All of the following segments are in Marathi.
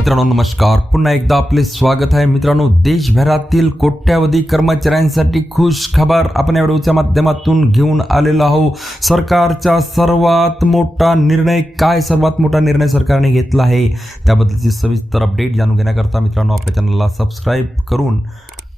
मित्रांनो नमस्कार. पुन्हा एकदा आपले स्वागत आहे. मित्रांनो देशभरातील कोट्यावधी कर्मचाऱ्यांसाठी खुश खबर आपण या व्हिडिओच्या माध्यमातून घेऊन आलेलो आहोत. सरकारचा सर्वात मोठा निर्णय काय? सर्वात मोठा निर्णय सरकारने घेतला आहे. त्याबद्दलची सविस्तर अपडेट जाणून घेण्याकरता मित्रांनो आपल्या चॅनलला सबस्क्राईब करून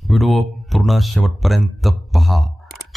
व्हिडिओ पूर्ण शेवटपर्यंत पहा.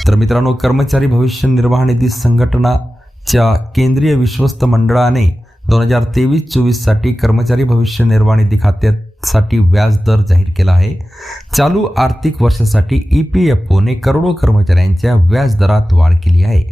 तर मित्रांनो कर्मचारी भविष्य निर्वाह निधी संघटनाच्या केंद्रीय विश्वस्त मंडळाने दोन हजार तेवीस चोवीससाठी कर्मचारी भविष्य निर्वाह निधी खात्यात साठी व्याज दर जाहीर केला आहे. चालू आर्थिक वर्षासाठी ई पी एफ ओने करोडो कर्मचाऱ्यांच्या व्याज दरात वाढ केली आहे.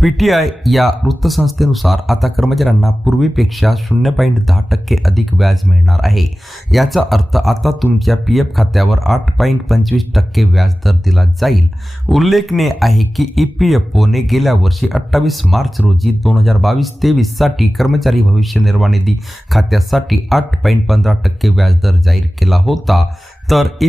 पी टी आय या वृत्तसंस्थेनुसार आता कर्मचाऱ्यांना पूर्वीपेक्षा शून्य पॉईंट दहा टक्के अधिक व्याज मिळणार आहे. याचा अर्थ आता तुमच्या पी एफ खात्यावर आठ पॉईंट पंचवीस टक्के व्याज दर दिला जाईल. उल्लेखनीय आहे की ई पी एफ ओने गेल्या वर्षी अठ्ठावीस मार्च रोजी दोन हजार बावीस तेवीससाठी कर्मचारी भविष्य निर्वाह निधी खात्यासाठी आठ पॉईंट पंधरा टक्के दर जाहीर केला होता तर ई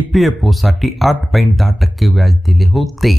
पी एफ ओसाठी आठ पॉईंट दहा टक्के व्याज दिले होते.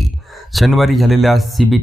शनिवारी झालेल्या सी बी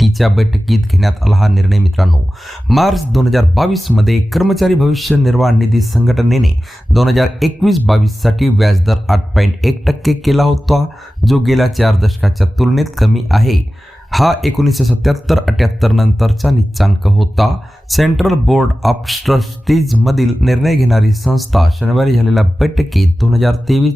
टीच्या बैठकीत घेण्यात आला हा निर्णय मित्रांनो. मार्च दोन हजार बावीसमध्ये कर्मचारी भविष्य निर्वाह निधी संघटनेने दोन हजार एकवीस बावीससाठी व्याजदर आठ पॉईंट एक टक्के केला होता जो गेल्या चार दशकाच्या तुलनेत कमी आहे. हा एकोणीसशे सत्याहत्तर अठ्याहत्तर नंतरचा निच्चांक होता. सेंट्रल बोर्ड ऑफ ट्रस्टीजमधील निर्णय घेणारी संस्था शनिवारी झालेल्या बैठकीत दोन हजार तेवीस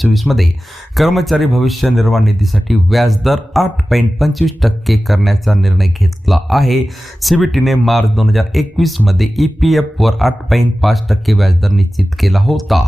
चोवीसमध्ये कर्मचारी भविष्य निर्वाह निधीसाठी व्याजदर आठ पॉईंट पंचवीस टक्के करण्याचा निर्णय घेतला आहे. सीबीटीने मार्च दोन हजार एकवीसमध्ये ई पी एफवर आठ पॉईंट पाच टक्के व्याजदर निश्चित केला होता.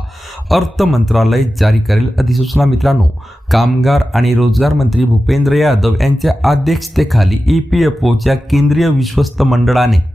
अर्थ मंत्रालय जारी करेल अधिसूचना मित्रांनो. कामगार आणि रोजगार मंत्री भूपेंद्र यादव यांच्या अध्यक्षतेखाली ई पी एफ ओच्या केंद्रीय विश्वस्त मंडळाने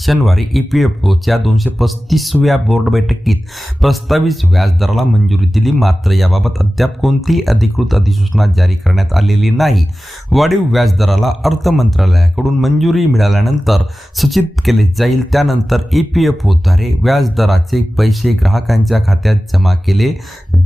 शनिवारी ई पी एफ ओच्या दोनशे पस्तीसव्या बोर्ड बैठकीत प्रस्तावित व्याजदराला मंजुरी दिली. मात्र याबाबत अद्याप कोणतीही अधिकृत अधिसूचना जारी करण्यात आलेली नाही. वाढीव व्याजदराला अर्थ मंत्रालयाकडून मंजुरी मिळाल्यानंतर सूचित केले जाईल. त्यानंतर ई पी एफ ओद्वारे व्याजदराचे पैसे ग्राहकांच्या खात्यात जमा केले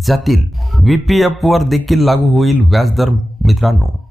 जातील. व्ही पी एफवर देखील लागू होईल व्याजदर मित्रांनो.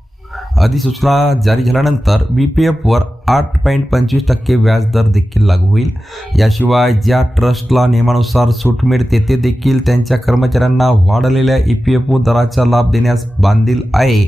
अधिसूचना जारी झाल्यानंतर बी पी एफवर आठ पॉईंट पंचवीस टक्के व्याज दर देखील लागू होईल. याशिवाय ज्या ट्रस्टला नियमानुसार सूट मिळते ते देखील त्यांच्या कर्मचाऱ्यांना वाढलेल्या ई पी एफ ओ दराचा लाभ देण्यास बांधील आहे.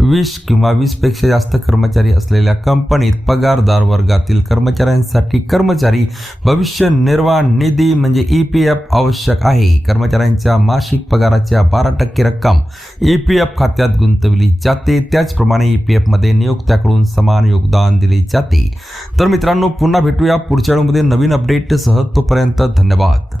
वीस किंवा वीसपेक्षा जास्त कर्मचारी असलेल्या कंपनीत पगारदार वर्गातील कर्मचाऱ्यांसाठी कर्मचारी भविष्य निर्वाह निधी म्हणजे ई पी एफ आवश्यक आहे. कर्मचाऱ्यांच्या मासिक पगाराच्या बारा टक्के रक्कम ई पी एफ खात्यात गुंतवली जाते. त्याचप्रमाणे ई पी एफमध्ये नियोक्त्याकडून समान योगदान दिले जाते. तर मित्रांनो पुन्हा भेटूया पुढच्या वेळेमध्ये नवीन अपडेटसह तोपर्यंत धन्यवाद.